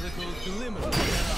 Little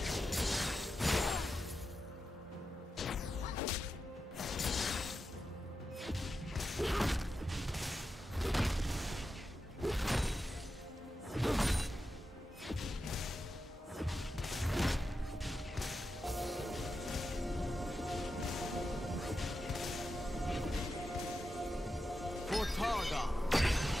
Targon.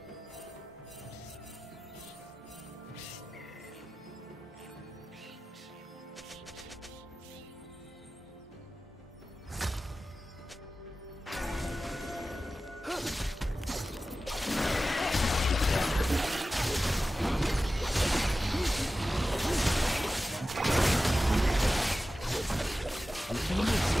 攻撃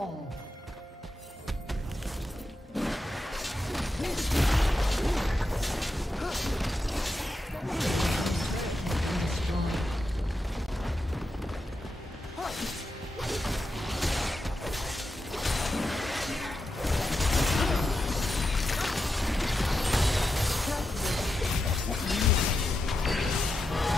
fall.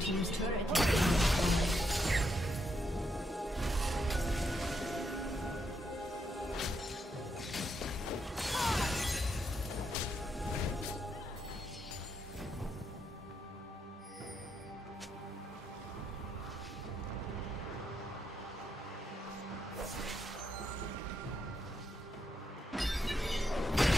Blue Team's turret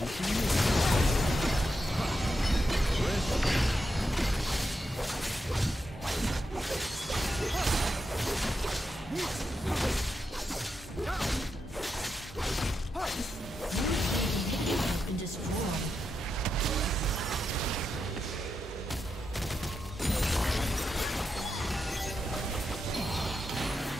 has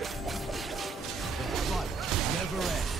The fight never ends.